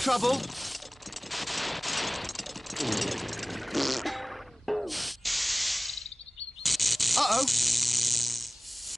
Trouble. Uh-oh.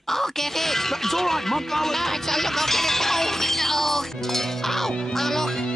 Oh, get it! It's all right, Mum. I'll... No, it's a look, I'll get it. Oh, oh, oh, oh look.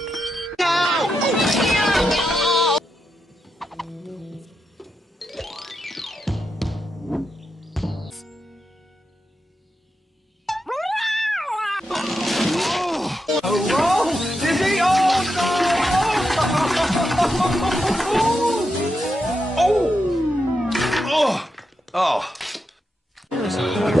Mr.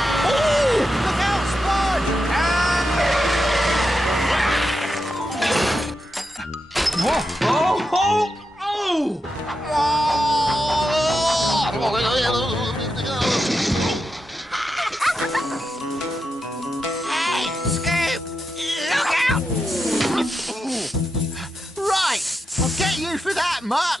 you Muck.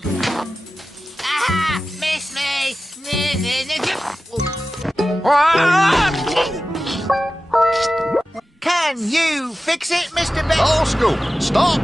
Ah, miss me! Miss me! Can you fix it, Mr. Ben? Old school, stop!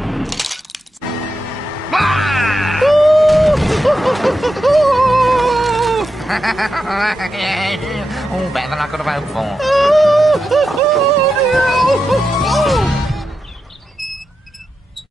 oh, better than I could have hoped for.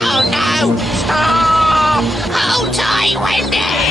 Oh no! Stop! Hold tight, Wendy!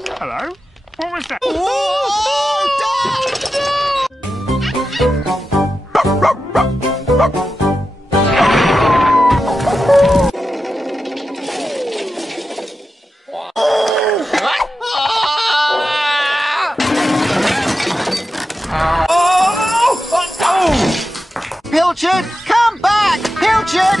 Pilchard, come back! Pilchard!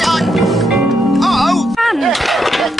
Uh-oh!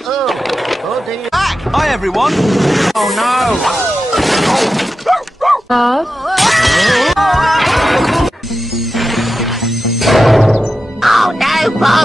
oh, oh dear. Back! Hi, everyone. Oh no, Bob! Oh. I,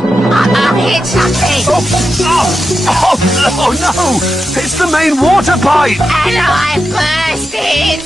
I hit something! Oh, oh no! It's the main water pipe! And I burst it!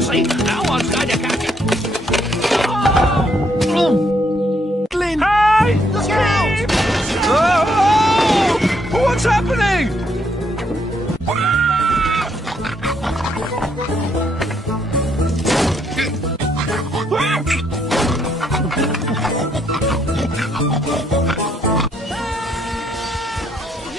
Come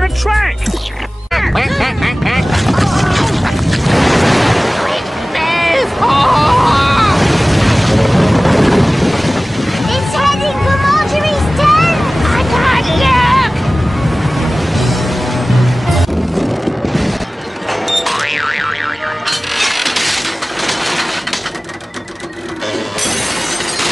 the track!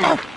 Mama!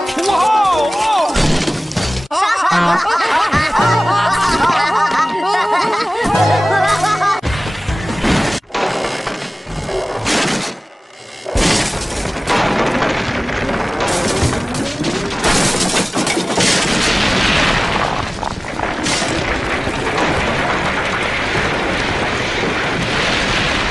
Whoa! Oh!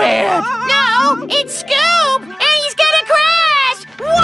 man! No, it's Scoop, And he's gonna crash! Whoa!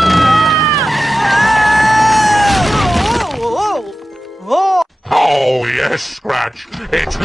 Oh, oh, oh. oh yes, Scratch. It's...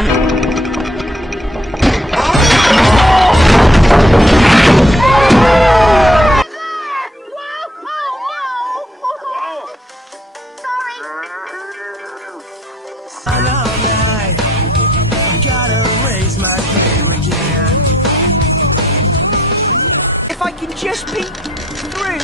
just peek through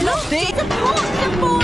Look, it's a porcelain ball!